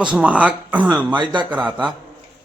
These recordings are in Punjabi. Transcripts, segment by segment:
ਪਸਮਾ ਮੱਝ ਦਾ ਕਰਾਤਾ।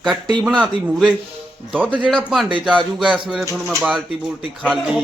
ਕੱਟੀ ਬਣਾਤੀ ਮੂਰੇ। ਦੁੱਧ ਜਿਹੜਾ ਭਾਂਡੇ ਚ ਆ ਜਾਊਗਾ ਇਸ ਵੇਲੇ ਤੁਹਾਨੂੰ ਮੈਂ ਬਾਲਟੀ ਬੂਲਟੀ ਖਾਲੀ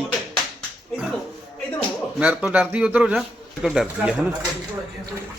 ਇਧਰ ਇਧਰ ਹੋ ਮੇਰੇ ਤੋਂ ਡਰਦੀ ਉਧਰ ਹੋ ਜਾ। ਤੋਂ ਡਰਦੀ ਹੈ ਹਨਾ?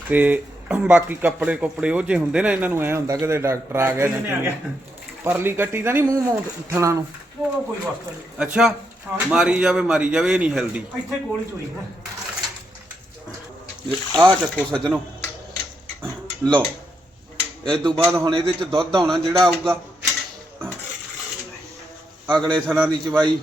ਤੇ ਬਾਕੀ ਕੱਪੜੇ ਕੁੱਪੜੇ ਉਹ ਜੇ ਹੁੰਦੇ ਨਾ ਇਹਨਾਂ ਨੂੰ ਐ ਹੁੰਦਾ ਕਿ ਡਾਕਟਰ ਆ ਗਿਆ ਜਾਂ ਕਿਵੇਂ। ਪਰਲੀ ਕੱਟੀ ਤਾਂ ਨਹੀਂ ਮੂੰਹ ਮੂੰਹ ਥਣਾ ਨੂੰ? ਉਹ ਕੋਈ ਵਾਸਤਾ ਨਹੀਂ। ਅੱਛਾ ਮਾਰੀ ਜਾਵੇ ਮਾਰੀ ਜਾਵੇ ਇਹ ਨਹੀਂ ਹਿਲਦੀ। ਇੱਥੇ ਕੋਲ ਹੀ ਚੋਰੀ ਹੈ। ਆ ਚੱਕੋ ਸੱਜਣੋ। ਲਓ। ਇਹ ਤੋਂ ਬਾਅਦ ਹੁਣ ਇਹਦੇ ਚ ਦੁੱਧ ਆਉਣਾ ਜਿਹੜਾ ਆਊਗਾ। ਅਗਲੇ ਥਣਾ ਦੀ ਚਵਾਈ।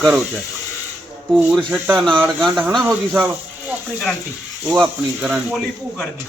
ਕਰੋ ਚੈੱਕ ਪੂਰ ਛੱਟਾ ਨਾੜ ਗੰਢ ਹਨਾ ਫੌਜੀ ਸਾਹਿਬ? ਉਹ ਆਪਣੀ ਗਾਰੰਟੀ ਉਹ ਆਪਣੀ ਗਾਰੰਟੀ ਪੋਲੀ ਭੂ ਕਰ ਗਈ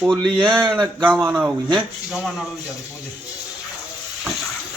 ਪੋਲੀ ਐਨ ਗਾਵਾਂ ਨਾ ਹੋ ਗਈ ਹੈ? ਗਾਵਾਂ ਨਾਲੋਂ ਵੀ ਜ਼ਿਆਦਾ ਪੋਲੀ।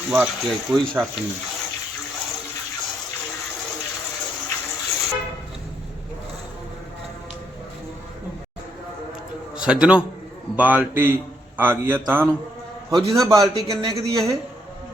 ਵਾਕਿਆ ਹੀ ਕੋਈ ਸ਼ੱਕ ਨਹੀਂ। ਸੱਜਣੋ ਬਾਲਟੀ ਆ ਗਈ ਆ ਤਾਂ ਨੂੰ। ਫੌਜੀ ਸਾਹਿਬ ਬਾਲਟੀ ਕਿੰਨੇ ਕੁ ਦੀ ਇਹ?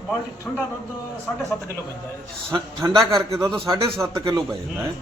ਬਾਲਟੀ ਠੰਡਾ ਦੁੱਧ 7.5 ਕਿਲੋ ਪੈਂਦਾ ਹੈ। ਸ- ਠੰਡਾ ਕਰਕੇ ਦੁੱਧ 7.5 ਕਿਲੋ ਪੈ ਜਾਂਦਾ ਹੈ।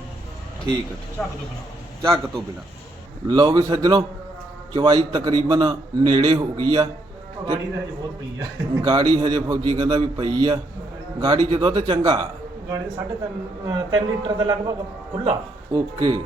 ਠੀਕ ਹੈ ਝੱਗ ਤੋਂ ਬਿਨਾਂ। ਝੱਗ ਤੋਂ ਬਿਨਾ। ਲਓ ਵੀ ਸੱਜਣੋ ਚਵਾਈ ਤਕਰੀਬਨ ਨੇੜੇ ਹੋ ਗਈ ਆ। ਗਾੜੀ ਦਾ ਹਜੇ ਬਹੁਤ ਪਈ ਆ। ਗਾੜੀ ਹਜੇ ਫੌਜੀ ਕਹਿੰਦਾ ਵੀ ਪਈ ਆ। ਗਾੜੀ 'ਚ ਦੁੱਧ ਚੰਗਾ? ਗਾੜੀ ਦਾ 3.5 3 ਲੀਟਰ ਦਾ ਲਗਭਗ ਖੁੱਲਾ ਓਕੇ।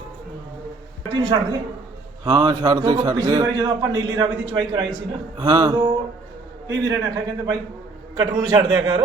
ਕੱਟੀ ਨੂੰ ਛੱਡ ਦੇ। ਹਾਂ ਛੱਡ ਦੇ ਕਿਉਂਕਿ ਪਿਛਲੀ ਵਾਰੀ ਜਦੋਂ ਆਪਾਂ ਨੀਲੀ ਰਾਵੀ ਦੀ ਚਵਾਈ ਕਰਾਈ ਸੀ ਨਾ ਹਾਂ। ਉਦੋਂ ਇਹ ਵੀਰੇ ਨੇ ਆਖਿਆ ਕਹਿੰਦੇ ਬਾਈ ਕਟਰੂ ਨੂੰ ਛੱਡ ਦਿਆ ਕਰ।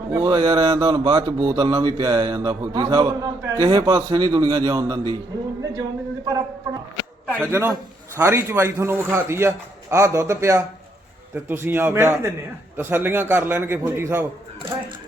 ਉਹ ਯਾਰ ਐਂ ਤਾਂ ਹੁਣ ਬਾਅਦ ਚ ਬੋਤਲ ਨਾਲ ਵੀ ਪਿਆਇਆ ਜਾਂਦਾ ਫੌਜੀ ਸਾਹਿਬ। ਕਿਸੇ ਪਾਸੇ ਨਹੀਂ ਦੁਨੀਆ ਜਿਉਣ ਦਿੰਦੀ। ਉਹਨੇ ਜੋਨ ਦੇ ਦਿੰਦੇ ਪਰ ਆਪਣਾ ਢਾਈ ਸੱਜਣੋ ਸਾਰੀ ਚਵਾਈ ਤੁਹਾਨੂੰ ਵਿਖਾਤੀ ਆ। ਆਹ ਦੁੱਧ ਪਿਆ ਤੇ ਤੁਸੀਂ ਆਪਦਾ ਦਿੰਨੇ ਆ। ਤਸੱਲੀਆਂ ਕਰ ਲੈਣਗੇ ਫੌਜੀ ਸਾਹਿਬ।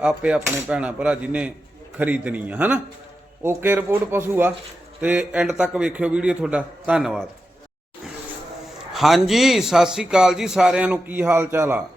ਆਪੇ ਆਪਣੇ ਭੈਣਾ ਭਰਾ ਜਿਹਨੇ ਖਰੀਦਣੀ ਆ ਹਨਾ? ਓਕੇ ਰਿਪੋਰਟ ਪਸ਼ੂ ਆ। ਤੇ ਐਂਡ ਤੱਕ ਵੇਖਿਓ ਵੀਡੀਓ ਤੁਹਾਡਾ। ਧੰਨਵਾਦ। ਹਾਂਜੀ, ਸਤਿ ਸ੍ਰੀ ਅਕਾਲ ਜੀ ਸਾਰਿਆਂ ਨੂੰ। ਕੀ ਹਾਲ ਚਾਲ ਆ?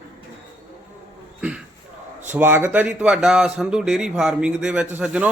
ਸਵਾਗਤ ਹੈ ਜੀ ਤੁਹਾਡਾ ਸੰਧੂ ਡੇਰੀ ਫਾਰਮਿੰਗ ਦੇ ਵਿੱਚ ਸੱਜਣੋ।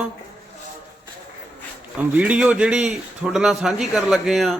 ਵੀਡੀਓ ਜਿਹੜੀ ਤੁਹਾਡੇ ਨਾਲ ਸਾਂਝੀ ਕਰਨ ਲੱਗੇ ਆ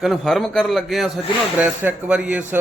ਕਨਫਰਮ ਕਰਨ ਲੱਗੇ ਆ ਸੱਜਣੋ ਐਡਰੈਸ ਇੱਕ ਵਾਰੀ ਇਸ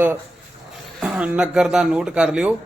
ਨਗਰ ਦਾ ਨੋਟ ਕਰ ਲਿਓ।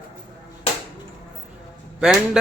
ਪਿੰਡ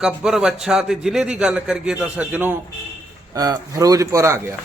ਕੱਬਰ ਵੱਛਾ ਤੇ ਜ਼ਿਲ੍ਹੇ ਦੀ ਗੱਲ ਕਰੀਏ ਤਾਂ ਸੱਜਣੋ ਫਿਰੋਜ਼ਪੁਰ ਆ ਗਿਆ।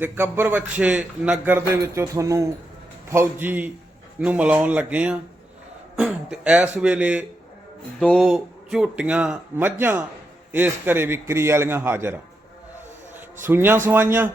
ਤੇ ਕੱਬਰ ਵੱਛੇ ਨਗਰ ਦੇ ਵਿੱਚੋਂ ਤੁਹਾਨੂੰ ਫੌਜੀ ਨੂੰ ਮਿਲਾਉਣ ਲੱਗੇ ਆ। ਤੇ ਇਸ ਵੇਲੇ ਦੋ ਝੋਟੀਆਂ ਮੱਝਾਂ ਇਸ ਘਰੇ ਵਿਕਰੀ ਵਾਲੀਆਂ ਹਾਜ਼ਰ ਆ। ਸੂਈਆਂ ਸਵਾਈਆਂ,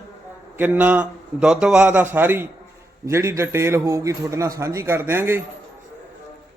ਕਿੰਨਾ ਦੁੱਧ ਵਾਹ ਦਾ ਸਾਰੀ, ਜਿਹੜੀ ਡਿਟੇਲ ਹੋਊਗੀ ਤੁਹਾਡੇ ਨਾਲ ਸਾਂਝੀ ਕਰ ਦਿਆਂਗੇ।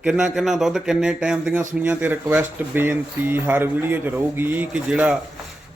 ਕਿੰਨਾ ਕਿੰਨਾ ਦੁੱਧ, ਕਿੰਨੇ ਟਾਈਮ ਦੀਆਂ ਸੂਈਆਂ ਤੇ ਰਿਕਵੈਸਟ ਬੇਨਤੀ ਹਰ ਵੀਡੀਓ 'ਚ ਰਹੂਗੀ ਕਿ ਜਿਹੜਾ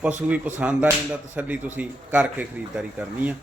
ਪਸ਼ੂ ਵੀ ਪਸੰਦ ਆ ਜਾਂਦਾ, ਤਸੱਲੀ ਤੁਸੀਂ ਕਰਕੇ ਖਰੀਦਦਾਰੀ ਕਰਨੀ ਆ।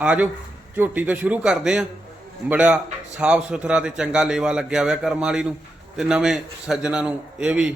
ਆਜੋ, ਝੋਟੀ ਤੋਂ ਸ਼ੁਰੂ ਕਰਦੇ ਆ। ਬੜਾ ਸਾਫ਼ ਸੁਥਰਾ ਤੇ ਚੰਗਾ ਲੇਵਾ ਲੱਗਿਆ ਹੋਇਆ ਕਰਮ ਵਾਲੀ ਨੂੰ ਤੇ ਨਵੇਂ ਸੱਜਣਾ ਨੂੰ ਇਹ ਵੀ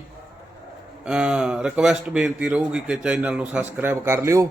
ਰਿਕਵੈਸਟ ਬੇਨਤੀ ਰਹੂਗੀ ਕਿ ਚੈਨਲ ਨੂੰ ਸਬਸਕ੍ਰਾਈਬ ਕਰ ਲਿਓ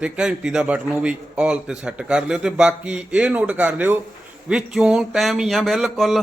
ਤੇ ਘੰਟੀ ਦਾ ਬਟਨ ਉਹ ਵੀ ਆਲ ਤੇ ਸੈੱਟ ਕਰ ਲਿਓ ਤੇ ਬਾਕੀ ਇਹ ਨੋਟ ਕਰ ਲਿਓ ਵੀ ਚੋਣ ਟਾਈਮ ਹੀ ਆ ਬਿਲਕੁਲ।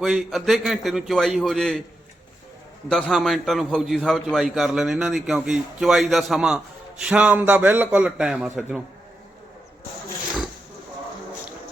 ਕੋਈ ਅੱਧੇ ਘੰਟੇ ਨੂੰ ਚਵਾਈ ਹੋ ਜੇ 10 ਮਿੰਟਾਂ ਨੂੰ ਫੌਜੀ ਸਾਹਿਬ ਚਵਾਈ ਕਰ ਲੈਣ ਇਹਨਾਂ ਦੀ ਕਿਉਂਕਿ ਚਵਾਈ ਦਾ ਸਮਾਂ ਸ਼ਾਮ ਦਾ ਬਿਲਕੁਲ ਟਾਈਮ ਆ ਸੱਜਣੋ।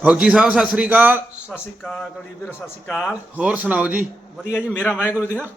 ਫੌਜੀ ਸਾਹਿਬ ਸਤਿ ਸ੍ਰੀ ਅਕਾਲ। ਸਤਿ ਸ਼੍ਰੀ ਅਕਾਲ ਗੜੀ ਵੀਰ ਸਤਿ ਸ਼੍ਰੀ ਅਕਾਲ। ਹੋਰ ਸੁਣਾਓ ਜੀ? ਵਧੀਆ ਜੀ ਮੇਰਾ ਵਾਹਿਗੁਰੂ ਦੀਆਂ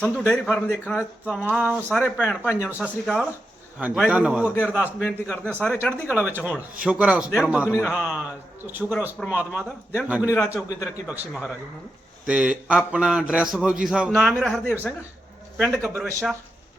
ਸੰਧੂ ਡੇਅਰੀ ਫਾਰਮ ਦੇਖਣ ਵਾਲੇ ਤਮਾਮ ਸਾਰੇ ਭੈਣ ਭਾਈਆਂ ਨੂੰ ਸਤਿ ਸ਼੍ਰੀ ਅਕਾਲ। ਹਾਂਜੀ ਧੰਨਵਾਦ। ਅੱਗੇ ਅਰਦਾਸ ਬੇਨਤੀ ਕਰਦੇ ਹਾਂ ਸਾਰੇ ਚੜ੍ਹਦੀ ਕਲਾ ਵਿੱਚ ਹੋਣ। ਸ਼ੁਕਰ ਹੈ ਉਸ ਪਰਮਾਤਮਾ ਹਾਂ ਸ਼ੁਕਰ ਹੈ ਉਸ ਪ੍ਰਮਾਤਮਾ ਦਾ। ਦਿਨ ਦੁਗਣੀ ਰਾਤ ਚੌਕੀ ਤਰੱਕੀ ਬਖਸ਼ੀ ਮਹਾਰਾਜ ਉਹਨਾਂ ਨੂੰ। ਤੇ ਆਪਣਾ ਐਡਰੈਸ ਫੌਜੀ ਸਾਹਿਬ? ਨਾਮ ਮੇਰਾ ਹਰਦੇਵ ਸਿੰਘ ਪਿੰਡ ਕੱਬਰਵੱਛਾ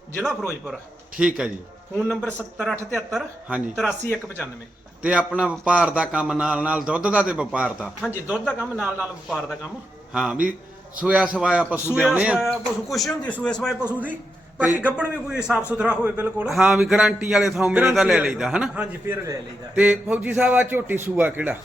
ਜ਼ਿਲ੍ਹਾ ਫਿਰੋਜ਼ਪੁਰ। ਠੀਕ ਹੈ ਜੀ। ਫੋਨ ਨੰਬਰ 70873 ਹਾਂਜੀ। 83195 ਤੇ ਆਪਣਾ ਵਪਾਰ ਦਾ ਕੰਮ ਨਾਲ ਨਾਲ ਦੁੱਧ ਦਾ ਤੇ ਵਪਾਰ ਦਾ? ਹਾਂਜੀ ਦੁੱਧ ਦਾ ਕੰਮ ਨਾਲ ਨਾਲ ਵਪਾਰ ਦਾ ਕੰਮ। ਹਾਂ ਵੀ ਸੋਇਆ ਸਵਾਇਆ ਪਸ਼ੂ ਸੂਏ ਲਿਆਉਣੇ ਆ? ਸਵਾਇਆ ਪਸ਼ੂ ਕੁਛ ਹੁੰਦੀ ਸੂਏ ਸਵਾਏ ਪਸ਼ੂ ਦੀ। ਬਾਕੀ ਗੱਬਣ ਵੀ ਕੋਈ ਸਾਫ਼ ਸੁਥਰਾ ਹੋਵੇ ਬਿਲਕੁਲ। ਹਾਂ ਵੀ ਗਾਰੰਟੀ ਵਾਲੇ ਥਾਂ ਮੇਰੇ ਦਾ ਲੈ ਲਈਦਾ ਹਨਾ? ਹਾਂਜੀ ਫੇਰ ਲੈ ਲਈਦਾ। ਤੇ ਫੌਜੀ ਸਾਹਿਬ ਆ ਝੋਟੀ ਸੂਆ ਕਿਹੜਾ?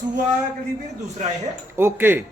ਸੂਆ ਕਦੀ ਵੀ ਦੂਸਰਾ ਇਹ। ਓਕੇ।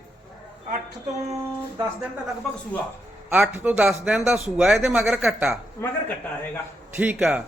8 ਤੋਂ 10 ਦਿਨ ਦਾ ਲਗਭਗ ਸੂਆ। 8 ਤੋਂ 10 ਦਿਨ ਦਾ ਸੂਆ ਇਹਦੇ ਮਗਰ ਕੱਟਾ ਮਗਰ ਕੱਟਾ ਹੈਗਾ। ਠੀਕ ਆ।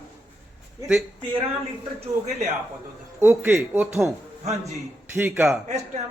ਤੇ- 13 ਲੀਟਰ ਚੋ ਕੇ ਲਿਆ ਆਪਾਂ ਦੁੱਧ। ਓਕੇ ਉਥੋਂ। ਹਾਂਜੀ। ਠੀਕ ਆ। ਇਸ ਟਾਈਮ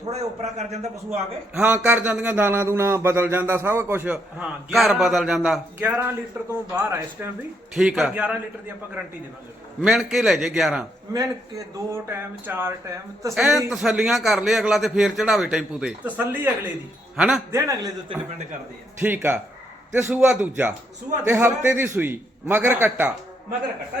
ਥੋੜਾ ਉਪਰਾ ਕਰ ਜਾਂਦਾ ਪਸ਼ੂ ਆ ਕੇ। ਹਾਂ ਕਰ ਜਾਂਦੀਆਂ ਦਾਣਾ ਦੂਣਾ ਬਦਲ ਜਾਂਦਾ ਸਭ ਕੁਝ ਹਾਂ ਘਰ ਬਦਲ ਜਾਂਦਾ। 11 ਲੀਟਰ ਤੋਂ ਬਾਹਰ ਆ ਇਸ ਟਾਈਮ ਵੀ। ਠੀਕ ਆ। ਪਰ 11 ਲੀਟਰ ਦੀ ਆਪਾਂ ਗਾਰੰਟੀ ਦੇਵਾਂਗੇ। ਮਿਣ ਕੇ ਲੈ ਜੇ 11 ਮਿਣ ਕੇ ਦੋ ਟਾਈਮ ਚਾਰ ਟਾਈਮ ਐ ਤਸੱਲੀ ਤਸੱਲੀਆਂ ਕਰ ਲੈ ਅਗਲਾ ਤੇ ਫੇਰ ਚੜਾਵੇ ਟੈਂਪੂ ਤੇ। ਤਸੱਲੀ ਅਗਲੇ ਦੀ। ਹਨਾ? ਦਿਨ ਅਗਲੇ ਦੇ ਉੱਤੇ ਡਿਪੈਂਡ ਕਰਦੇ ਆ। ਠੀਕ ਆ। ਤੇ ਸੂਆ ਦੂਜਾ। ਸੂਆ ਤੇ ਦੂਜਾ- ਹਫ਼ਤੇ ਦੀ ਸੂਈ ਮਗਰ ਕੱਟਾ। ਮਗਰ ਕੱਟਾ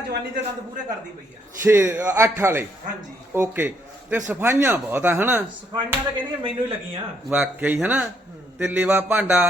ਜਵਾਨੀ ਦੇ ਦੰਦ ਪੂਰੇ ਕਰਦੀ ਪਈ ਆ। 6 8 ਵਾਲੇ? ਹਾਂਜੀ। ਓਕੇ। ਤੇ ਸਫਾਈਆਂ ਬਹੁਤ ਆ ਹਨਾ? ਸਫਾਈਆਂ ਤਾਂ ਕਹਿੰਦੀਆਂ ਮੈਨੂੰ ਹੀ ਲੱਗੀਆਂ। ਵਾਕਈ ਹਨਾ? ਤੇ ਲੇਵਾ ਭਾਂਡਾ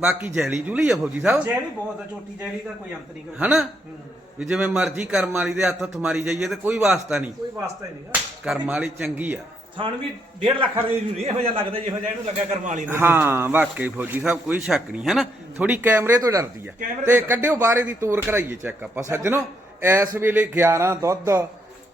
ਬਾਕੀ ਜੈਲੀ ਜੂਲੀ ਆ ਫੌਜੀ ਸਾਹਿਬ? ਜੈਲੀ ਬਹੁਤ ਆ ਛੋਟੀ ਜੈਲੀ ਦਾ ਕੋਈ ਅੰਤ ਨਹੀਂ ਕੋਈ ਹਨਾ? ਹੂੰ। ਵੀ ਜਿਵੇਂ ਮਰਜ਼ੀ ਕਰਮ ਵਾਲੀ ਦੇ ਹੱਥ ਹੱਥ ਮਾਰੀ ਜਾਈਏ ਤੇ ਕੋਈ ਵਾਸਤਾ ਨਹੀਂ। ਕੋਈ ਵਾਸਤਾ ਹੀ ਨਹੀਂਗਾ ਕਰਮ ਵਾਲੀ ਚੰਗੀ ਆ। ਥਾਣ ਵੀ 1.5 ਲੱਖ ਰੁਪਏ ਦੀ ਨਹੀਂ ਇਹੋ ਜਿਹਾ ਲੱਗਦਾ ਜਿਹੋ ਜਿਹਾ ਇਹਨੂੰ ਲੱਗਾ ਕਰਮ ਵਾਲੀ ਨੂੰ। ਹਾਂ ਵਾਕਈ ਫੌਜੀ ਸਾਹਿਬ ਕੋਈ ਸ਼ੱਕ ਨਹੀਂ ਹੈ ਨਾ ਥੋੜੀ ਕੈਮਰੇ ਤੋਂ ਡਰਦੀ ਆ। ਕੈਮਰੇ ਤੇ ਕੱਢਿਓ ਬਾਹਰੇ ਦੀ ਤੋਰ ਕਰਾਈਏ ਚੈੱਕ ਆਪਾਂ। ਸੱਜਣੋ ਇਸ ਵੇਲੇ 11 ਦੁੱਧ।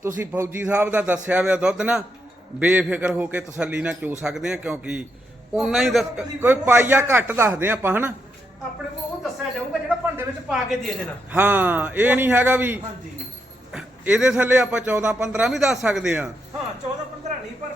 ਤੁਸੀਂ ਫੌਜੀ ਸਾਹਿਬ ਦਾ ਦੱਸਿਆ ਹੋਇਆ ਦੁੱਧ ਨਾ ਬੇਫਿਕਰ ਹੋ ਕੇ ਤਸੱਲੀ ਨਾਲ ਚੋ ਸਕਦੇ ਆ ਕਿਉਂਕਿ ਉਨਾ ਹੀ ਦੱਸ ਕੋਈ ਪਾਈਆ ਘੱਟ ਦੱਸਦੇ ਆ ਆਪਾਂ ਹਨਾ? ਆਪਣੇ ਕੋਲ ਉਹ ਦੱਸਿਆ ਜਾਊਗਾ ਜਿਹੜਾ ਭਾਂਡੇ ਵਿੱਚ ਪਾ ਕੇ ਦੇ ਦੇਣਾ। ਹਾਂ ਇਹ ਨਹੀਂ ਹੈਗਾ ਵੀ ਹਾਂਜੀ। ਇਹਦੇ ਥੱਲੇ ਆਪਾਂ 14 15 ਵੀ ਦੱਸ ਸਕਦੇ ਆ। ਹਾਂ 14 15 ਨਹੀਂ ਪਰ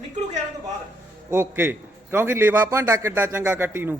ਨਿਕਲੂ 11 ਤੋਂ ਬਾਅਦ। ਓਕੇ ਕਿਉਂਕਿ ਲੇਵਾ ਭਾਂਡਾ ਕਿੱਡਾ ਚੰਗਾ ਕੱਟੀ ਨੂੰ।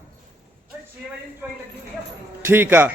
6 ਵਜੇ ਦੀ ਚੋਈ ਲੱਗੀ ਹੋਈ ਆ ਆਪਣੀ? ਠੀਕ ਆ।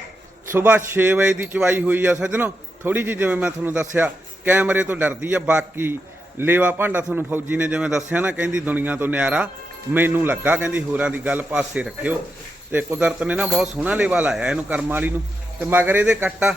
ਸਵੇਰ 6 ਵਜੇ ਦੀ ਚਵਾਈ ਹੋਈ ਆ ਸੱਜਣੋ। ਥੋੜੀ ਜੀ ਜਿਵੇਂ ਮੈਂ ਤੁਹਾਨੂੰ ਦੱਸਿਆ, ਕੈਮਰੇ ਤੋਂ ਡਰਦੀ ਆ, ਬਾਕੀ ਲੇਵਾ ਭਾਂਡਾ ਤੁਹਾਨੂੰ ਫੌਜੀ ਨੇ ਜਿਵੇਂ ਦੱਸਿਆ ਨਾ, ਕਹਿੰਦੀ ਦੁਨੀਆ ਤੋਂ ਨਿਆਰਾ। ਮੈਨੂੰ ਲੱਗਾ, ਕਹਿੰਦੀ ਹੋਰਾਂ ਦੀ ਗੱਲ ਪਾਸੇ ਰੱਖਿਓ। ਤੇ ਕੁਦਰਤ ਨੇ ਨਾ ਬਹੁਤ ਸੋਹਣਾ ਲੇਵਾ ਲਾਇਆ ਇਹਨੂੰ ਕਰਮ ਵਾਲੀ ਨੂੰ। ਤੇ ਮਗਰ ਇਹਦੇ ਕੱਟਾ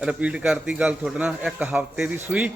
ਰਿਪੀਟ ਕਰਤੀ ਗੱਲ ਤੁਹਾਡੇ ਨਾਲ, ਇੱਕ ਹਫ਼ਤੇ ਦੀ ਸੂਈ।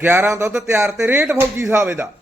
11 ਦੁੱਧ ਤਿਆਰ ਤੇ ਰੇਟ ਫੌਜੀ ਸਾਹਿਬ ਇਹਦਾ।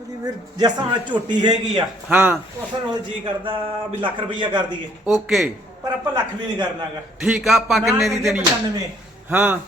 ਉਹਦੀ ਫਿਰ ਜਿਸ ਹੁਣ ਝੋਟੀ ਹੈਗੀ ਆ ਹਾਂ। ਉਸ ਨੂੰ ਜੀ ਕਰਦਾ ਵੀ ਲੱਖ ਰੁਪਈਆ ਕਰ ਦਈਏ। ਓਕੇ। ਪਰ ਆਪਾਂ ਲੱਖ ਵੀ ਨਹੀਂ ਕਰਨਾਗਾ। ਠੀਕ ਆ ਆਪਾਂ ਕਿੰਨੇ ਦੀ ਦੇਣੀ ਆ? 95 ਹਾਂ।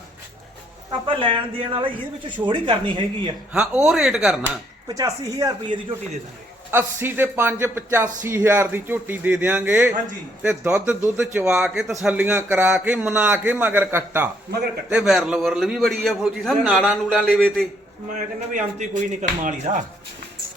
ਆਪਾਂ ਲੈਣ ਦੇਣ ਵਾਲਾ ਇਹਦੇ ਵਿੱਚ ਛੋੜ ਹੀ ਕਰਨੀ ਹੈਗੀ ਆ। ਹਾਂ ਉਹ ਰੇਟ ਕਰਨਾ। 85000 ਰੁਪਏ ਦੀ ਝੋਟੀ ਦੇ ਦਾਂਗੇ। 80 ਤੇ 5 85000 ਦੀ ਝੋਟੀ ਦੇ ਦਿਆਂਗੇ। ਹਾਂਜੀ। ਤੇ ਦੁੱਧ ਦੁੱਧ ਚਵਾ ਕੇ ਤਸੱਲੀਆਂ ਕਰਾ ਕੇ ਮਨਾ ਕੇ ਮਗਰ ਕੱਟਾ। ਮਗਰ ਕੱਟ। ਤੇ ਵੈਰਲ ਵਰਲ ਵੀ ਬੜੀ ਆ ਫੌਜੀ ਸਾਹਿਬ ਨਾੜਾਂ ਨੂੜਾਂ ਲੈਵੇ ਤੇ। ਮੈਂ ਕਹਿੰਦਾ ਵੀ ਅੰਤੀ ਕੋਈ ਨਹੀਂ ਕਰਮ ਵਾਲੀ ਦਾ।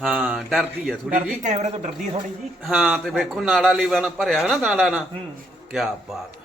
ਹਾਂ ਡਰਦੀ ਆ ਥੋੜੀ ਡਰਦੀ ਜੀ। ਕੈਮਰੇ ਤੋਂ ਡਰਦੀ ਹੈ ਥੋੜੀ ਜੀ। ਹਾਂ ਤੇ ਵੇਖੋ ਨਾੜਾ ਲੈਵਾ ਨਾ ਭਰਿਆ ਹਨਾ ਨਾੜਾ ਨਾ। ਹੂੰ। ਕੀ ਬਾਤ। ਆ।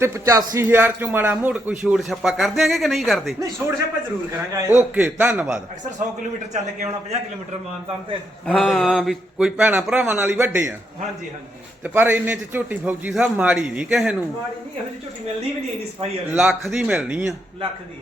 ਤੇ 85000 ਚੋਂ ਮਾੜਾ ਮੋੜ ਕੋਈ ਛੋੜ ਛੱਪਾ ਕਰ ਦਿਆਂਗੇ ਕਿ ਨਹੀਂ ਕਰਦੇ? ਨਹੀਂ ਛੋੜ ਛਾਪਾ ਜ਼ਰੂਰ ਕਰਾਂਗਾ ਇਹ ਓਕੇ ਧੰਨਵਾਦ। ਅਕਸਰ 100 ਕਿਲੋਮੀਟਰ ਚੱਲ ਕੇ ਆਉਣਾ 50 ਕਿਲੋਮੀਟਰ ਮਾਨਤਾਨ ਤੇ। ਹਾਂ ਵੀ ਕੋਈ ਭੈਣਾ ਭਰਾਵਾਂ ਨਾਲ ਹੀ ਵੱਡੇ ਆ। ਹਾਂਜੀ ਹਾਂਜੀ। ਤੇ ਪਰ ਇੰਨੇ ਚ ਝੋਟੀ ਫੌਜੀ ਸਾਹਿਬ ਮਾੜੀ ਨਹੀਂ ਕਿਸੇ ਨੂੰ। ਮਾੜੀ ਨਹੀਂ ਇਹੋ ਜਿਹੀ ਝੋਟੀ ਮਿਲਦੀ ਵੀ ਨਹੀਂ ਇੰਨੀ ਸਫ਼ਾਈ ਵਾਲੀ। ਲੱਖ ਦੀ ਮਿਲਣੀ ਆ। ਲੱਖ ਦੀ।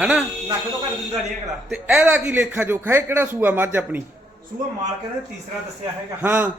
ਹਨਾ? ਲੱਖ ਤੋਂ ਘੱਟ ਦਿੰਦਾ ਨਹੀਂ ਹੈਗਾ। ਤੇ ਇਹਦਾ ਕੀ ਲੇਖਾ ਜੋਖਾ? ਇਹ ਕਿਹੜਾ ਸੂਆ ਮੱਝ ਆਪਣੀ? ਸੂਆ ਮਾਲਕ ਨੇ ਤੀਸਰਾ ਦੱਸਿਆ ਹੈਗਾ। ਹਾਂ।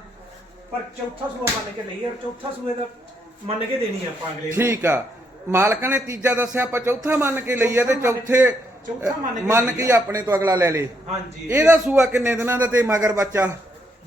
ਪਰ ਚੌਥਾ ਸੂਆ ਮੰਨ ਕੇ ਲਈ ਔਰ ਚੌਥਾ ਸੂਏ ਦਾ ਮੰਨ ਕੇ ਦੇਣੀ ਆ ਆਪਾਂ ਅਗਲੇ ਨੂੰ। ਠੀਕ ਆ। ਮਾਲਕਾਂ ਨੇ ਤੀਜਾ ਦੱਸਿਆ ਆਪਾਂ ਚੌਥਾ ਮੰਨ ਕੇ ਲਈ ਆ ਤੇ ਚੌਥੇ ਚੌਥਾ ਮੰਨ ਕੇ ਮੰਨ ਲਈ ਕੇ ਹੀ ਆਪਣੇ ਤੋਂ ਅਗਲਾ ਲੈ ਲੇ। ਹਾਂਜੀ। ਇਹਦਾ ਸੂਆ ਕਿੰਨੇ ਦਿਨਾਂ ਦਾ ਤੇ ਮਗਰ ਬੱਚਾ?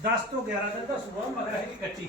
10 ਤੋਂ 11 ਦਿਨ ਦਾ ਸੂਆ ਮਗਰ ਹੈਗੀ ਕੱਟੀ।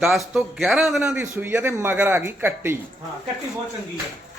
10 ਤੋਂ 11 ਦਿਨਾਂ ਦੀ ਸੂਈ ਆ ਤੇ ਮਗਰ ਆ ਗਈ ਕੱਟੀ। ਹਾਂ ਕੱਟੀ ਬਹੁਤ ਚੰਗੀ ਆ।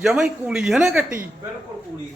ਜਮਾ ਹੀ ਕੂਲੀ ਹੈ ਨਾ ਕੱਟੀ? ਬਿਲਕੁਲ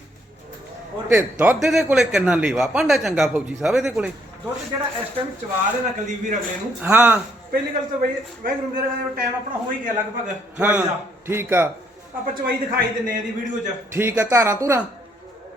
ਔਰ ਤੇ ਦੁੱਧ ਦੇ ਕੋਲੇ ਕਿੰਨਾ ਲੇਵਾ? ਭਾਂਡਾ ਚੰਗਾ ਫੌਜੀ ਸਾਹਿਬ ਇਹਦੇ ਕੋਲੇ। ਦੁੱਧ ਜਿਹੜਾ ਇਸ ਟਾਈਮ ਚਵਾ ਦੇ ਨਕਲੀ ਵੀ ਅਗਲੇ ਨੂੰ। ਹਾਂ। ਪਹਿਲੀ ਗੱਲ ਤਾਂ ਬਈ ਵੈਗਰੂ ਮੇਰਾ ਟਾਈਮ ਆਪਣਾ ਹੋ ਹੀ ਗਿਆ ਲਗਭਗ। ਚਵਾਈ ਹਾਂ ਦਾ। ਠੀਕ ਆ। ਆਪਾਂ ਚਵਾਈ ਦਿਖਾਈ ਦਿੰਨੇ ਆ ਇਹਦੀ ਵੀਡੀਓ 'ਚ। ਠੀਕ ਆ ਧਾਰਾਂ ਧੁਰਾਂ?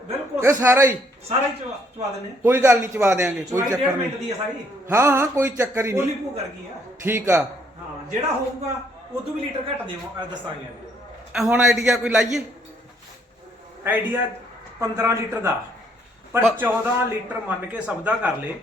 ਬਿਲਕੁਲ। ਇਹ ਸਾਰਾ ਹੀ? ਸਾਰਾ ਹੀ ਚਵਾ ਚਵਾ ਦਿੰਨੇ ਕੋਈ ਗੱਲ ਨਹੀਂ ਚਵਾ ਦੇਾਂਗੇ ਕੋਈ ਚਵਾਈ ਚੱਕਰ ਨਹੀਂ। ਮਿੰਟ ਦੀ ਆ ਸਾਰੀ। ਹਾਂ ਹਾਂ ਕੋਈ ਚੱਕਰ ਹੀ ਕੋਲੀ ਨਹੀਂ ਭੂ ਕਰ ਗਈ ਆ। ਠੀਕ ਆ। ਹਾਂ ਜਿਹੜਾ ਹੋਊਗਾ ਉਦੋਂ ਵੀ ਲੀਟਰ ਘੱਟ ਦੇਵਾਂ ਦੱਸਾਂਗੇ। ਹੁਣ ਆਈਡੀਆ ਕੋਈ ਲਾਈਏ? ਆਈਡੀਆ 15 ਲੀਟਰ ਦਾ। ਪਰ ਪ- 14 ਲੀਟਰ ਮੰਨ ਕੇ ਸਬਦਾ ਕਰ ਲੇ।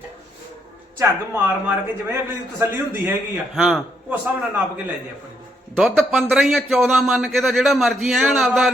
ਝੱਗ ਮਾਰ ਮਾਰ ਕੇ ਜਿਵੇਂ ਅਗਲੀ ਦੀ ਤਸੱਲੀ ਹੁੰਦੀ ਹੈਗੀ ਆ ਹਾਂ। ਉਸ ਹਿਸਾਬ ਨਾਲ ਨਾਪ ਕੇ ਲੈ ਜੇ ਆਪਣੇ ਦੁੱਧ 15 ਜਾਂ 14 ਮੰਨ ਕੇ ਤਾਂ ਜਿਹੜਾ ਮਰਜ਼ੀ ਐਨ ਆਪਦਾ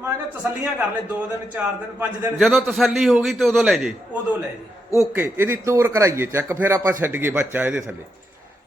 ਮੈਂ ਕਿਹਾ ਤਸੱਲੀਆਂ ਕਰ ਲੈ 2 ਦਿਨ 4 ਦਿਨ 5 ਦਿਨ। ਜਦੋਂ ਤਸੱਲੀ ਹੋ ਗਈ ਤੇ ਉਦੋਂ ਲੈ ਜੇ। ਉਦੋਂ ਲੈ ਜੇ। ਓਕੇ ਇਹਦੀ ਤੋਰ ਕਰਾਈਏ ਚੈੱਕ ਫਿਰ ਆਪਾਂ ਛੱਡ ਗਏ ਬੱਚਾ ਇਹਦੇ ਥੱਲੇ।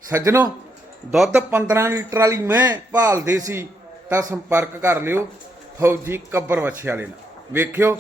ਸੱਜਣੋ ਦੁੱਧ 15 ਲੀਟਰ ਵਾਲੀ ਮੈਂ ਭਾਲਦੇ ਸੀ। ਤਾਂ ਸੰਪਰਕ ਕਰ ਲਿਓ ਫੌਜੀ ਕੱਬਰ ਵੱਛੇ ਵਾਲੇ ਨਾਲ। ਵੇਖਿਓ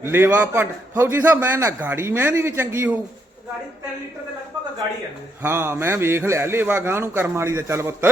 ਲੇਵਾ ਭੰਡ। ਫੌਜੀ ਸਾਹਿਬ ਮੈਂ ਨਾ ਗਾੜੀ ਮੈਂ ਦੀ ਵੀ ਚੰਗੀ ਹੋਊ। ਗਾੜੀ 3 ਲੀਟਰ ਦੇ ਲਗਭਗ ਗਾੜੀ ਆ। ਹਾਂ ਮੈਂ ਵੇਖ ਲਿਆ ਲੇਵਾ ਗਾਂ ਨੂੰ ਕਰਮ ਵਾਲੀ ਦਾ। ਚੱਲ ਪੁੱਤ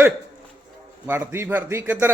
ਵੜਦੀ ਫਿਰਦੀ ਕਿੱਧਰ?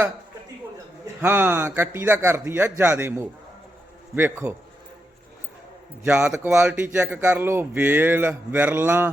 ਹੈ ਕੱਟੀ ਦਾ ਕਰਦੀ ਆ ਜਿਆਦੇ ਮੋਹ। ਵੇਖੋ ਜਾਤ ਕੁਆਲਿਟੀ ਚੈੱਕ ਕਰ ਲਓ ਵੇਲ ਵਿਰਲਾਂ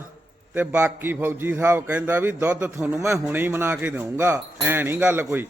ਤੇ ਬਾਕੀ ਫੌਜੀ ਸਾਹਿਬ ਕਹਿੰਦਾ ਵੀ ਦੁੱਧ ਤੁਹਾਨੂੰ ਮੈਂ ਹੁਣੇ ਹੀ ਬਣਾ ਕੇ ਦੇਵਾਂਗਾ ਐ ਨਹੀਂ ਗੱਲ ਕੋਈ।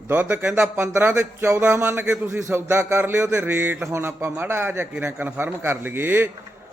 ਦੁੱਧ ਕਹਿੰਦਾ 15 ਤੇ 14 ਮੰਨ ਕੇ ਤੁਸੀਂ ਸੌਦਾ ਕਰ ਲਿਓ ਤੇ ਰੇਟ ਹੁਣ ਆਪਾਂ ਮਾੜਾ ਜਿਹਾ ਕਿਰਾਂ ਕਨਫਰਮ ਕਰ ਲਈਏ।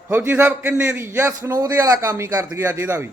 ਫੌਜੀ ਸਾਹਿਬ ਕਿੰਨੇ ਦੀ? ਯਸ ਨੋ ਉਹਦੇ ਵਾਲਾ ਕੰਮ ਹੀ ਕਰ ਦਈਏ ਅੱਜ ਇਹਦਾ ਵੀ।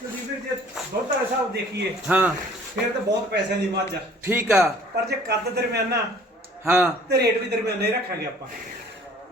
ਕਿਉਂਕਿ ਫਿਰ ਜੇ ਦੁੱਧ ਦਾ ਹਿਸਾਬ ਦੇਖੀਏ ਹਾਂ। ਫਿਰ ਤਾਂ ਬਹੁਤ ਪੈਸਿਆਂ ਦੀ ਮੱਝ ਆ। ਠੀਕ ਆ। ਪਰ ਜੇ ਕੱਦ ਦਰਮਿਆਨਾ ਹਾਂ। ਤੇ ਰੇਟ ਵੀ ਦਰਮਿਆਨਾ ਹੀ ਰੱਖਾਂਗੇ ਆਪਾਂ।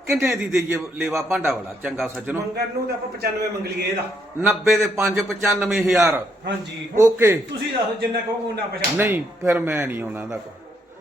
ਕਿੰਨੇ ਦੀ ਦੇਈਏ ਲੇਵਾ ਭਾਂਡਾ ਵਾਲਾ ਚੰਗਾ ਸੱਜਣੋ? ਮੰਗਣ ਨੂੰ ਤਾਂ ਆਪਾਂ 95 ਮੰਗ ਲਈਏ ਇਹਦਾ। 90 ਦੇ 5 95000 ਹਾਂਜੀ ਓਕੇ। ਤੁਸੀਂ ਦੱਸੋ ਜਿੰਨਾ ਕਹੋਗੇ ਉਹਨਾਂ ਪਛਾਣ ਨਹੀਂ ਫਿਰ ਮੈਂ ਨਹੀਂ ਆਉਣਾ ਦਾ ਕੋ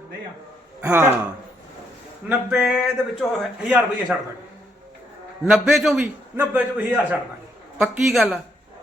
ਨਹੀਂ ਆ। ਹਾਂ। 90 ਦੇ ਵਿੱਚੋਂ 1000 ਰੁਪਏ ਛੱਡ ਦਾਂਗੇ। 90 ਚੋਂ ਵੀ? 90 ਚੋਂ 1000 ਛੱਡ ਦਾਂਗੇ। ਪੱਕੀ ਗੱਲ ਆ।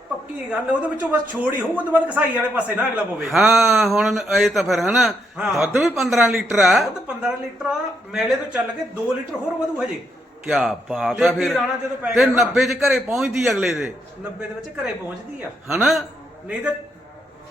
ਪੱਕੀ ਗੱਲ ਉਹਦੇ ਵਿੱਚੋਂ ਬਸ ਛੋੜ ਹੋਊ ਉਹਦੇ ਬਾਅਦ ਕਸਾਈ ਵਾਲੇ ਪਾਸੇ ਨਾ ਅਗਲਾ ਪਵੇ। ਹਾਂ ਹੁਣ ਇਹ ਤਾਂ ਫਿਰ ਹਨਾ ਹਾਂ। ਦੁੱਧ ਵੀ 15 ਲੀਟਰ ਆ। ਦੁੱਧ 15 ਲੀਟਰ ਆ, ਮੇਲੇ ਤੋਂ ਚੱਲ ਕੇ 2 ਲੀਟਰ ਹੋਰ ਵਧੂ ਹਜੇ। ਕੀ ਬਾਤ ਆ ਫਿਰ। ਰਾਣਾ ਜਦੋਂ ਪੈ ਤੇ ਗਿਆ ਨਾ। 90 ਚ ਘਰੇ ਪਹੁੰਚਦੀ ਅਗਲੇ ਦੇ। 90 ਦੇ ਵਿੱਚ ਘਰੇ ਪਹੁੰਚਦੀ ਆ। ਹਨਾ? ਨਹੀਂ ਤੇ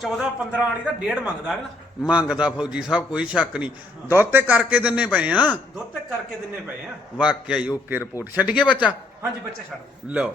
14 15 ਵਾਲੀ ਦਾ ਡੇਢ ਮੰਗਦਾ ਅਗਲਾ। ਮੰਗਦਾ ਫੌਜੀ ਸਾਹਿਬ ਕੋਈ ਸ਼ੱਕ ਨਹੀਂ। ਦੁੱਧ ਤੇ ਕਰਕੇ ਦਿੰਨੇ ਪਏ ਆ। ਦੁੱਧ ਤੇ ਕਰਕੇ ਦਿੰਨੇ ਪਏ ਆ। ਵਾਕਿਆ ਹੀ ਓਕੇ ਰਿਪੋਰਟ। ਛੱਡੀਏ ਬੱਚਾ? ਹਾਂਜੀ ਬੱਚਾ ਛੱਡ ਦਿਓ। ਲਓ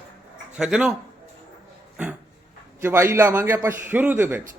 ਸੱਜਣੋ। ਚਵਾਈ ਲਾਵਾਂਗੇ ਆਪਾਂ ਸ਼ੁਰੂ ਦੇ ਵਿੱਚ।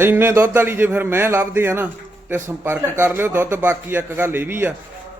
ਇੰਨੇ ਦੁੱਧ ਵਾਲੀ ਜੇ ਫਿਰ ਮੈਂ ਲੱਭਦੇ ਆ ਨਾ ਤੇ ਸੰਪਰਕ ਕਰ ਲਿਓ। ਦੁੱਧ ਬਾਕੀ ਇੱਕ ਗੱਲ ਇਹ ਵੀ ਆ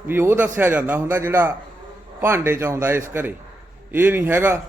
ਵੀ ਉਹ ਦੱਸਿਆ ਜਾਂਦਾ ਹੁੰਦਾ ਜਿਹੜਾ ਭਾਂਡੇ ਚ ਆਉਂਦਾ ਇਸ ਘਰੇ। ਇਹ ਨਹੀਂ ਹੈਗਾ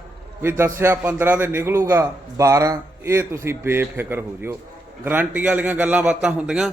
ਵੀ ਦੱਸਿਆ 15 ਦੇ ਨਿਕਲੂਗਾ 12 ਇਹ ਤੁਸੀਂ ਬੇਫਿਕਰ ਹੋ ਜਿਓ। ਗਰੰਟੀ ਵਾਲੀਆਂ ਗੱਲਾਂ ਬਾਤਾਂ ਹੁੰਦੀਆਂ,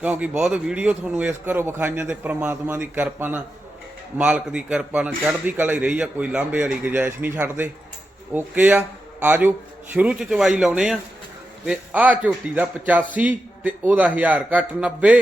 ਕਿਉਂਕਿ ਬਹੁਤ ਵੀਡੀਓ ਤੁਹਾਨੂੰ ਇਸ ਘਰੋਂ ਵਿਖਾਈਆਂ ਤੇ ਪ੍ਰਮਾਤਮਾ ਦੀ ਕਿਰਪਾ ਨਾਲ, ਮਾਲਕ ਦੀ ਕਿਰਪਾ ਨਾਲ ਚੜ੍ਹਦੀ ਕਲਾ ਹੀ ਰਹੀ ਆ, ਕੋਈ ਲਾਂਬੇ ਵਾਲੀ ਗੁਜਾਇਸ਼ ਨਹੀਂ ਛੱਡਦੇ। ਓਕੇ ਆ, ਆਜੋ, ਸ਼ੁਰੂ ਚ ਚਵਾਈ ਲਾਉਣੇ ਆ, ਤੇ ਆਹ ਝੋਟੀ ਦਾ 85 ਤੇ ਉਹਦਾ 1000 ਘੱਟ 90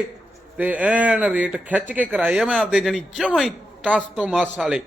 ਤੇ ਐਨ ਰੇਟ ਖਿੱਚ ਕੇ ਕਰਾਏ ਆ, ਮੈਂ ਆਪਦੇ ਜਣੀ ਜਮਾਂ ਹੀ ਟਸ ਤੋਂ ਮਸ ਵਾਲੇ।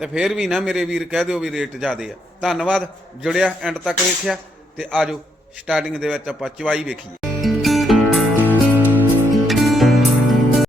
ਤੇ ਫੇਰ ਵੀ ਨਾ ਮੇਰੇ ਵੀਰ ਕਹਿ ਦਿਓ ਵੀ ਰੇਟ ਜ਼ਿਆਦੇ ਆ। ਧੰਨਵਾਦ ਜੁੜਿਆ ਐਂਡ ਤੱਕ ਵੇਖਿਆ ਤੇ ਆਜੋ ਸਟਾਰਟਿੰਗ ਦੇ ਵਿੱਚ ਆਪਾਂ ਚਵਾਈ ਵੇਖੀਏ।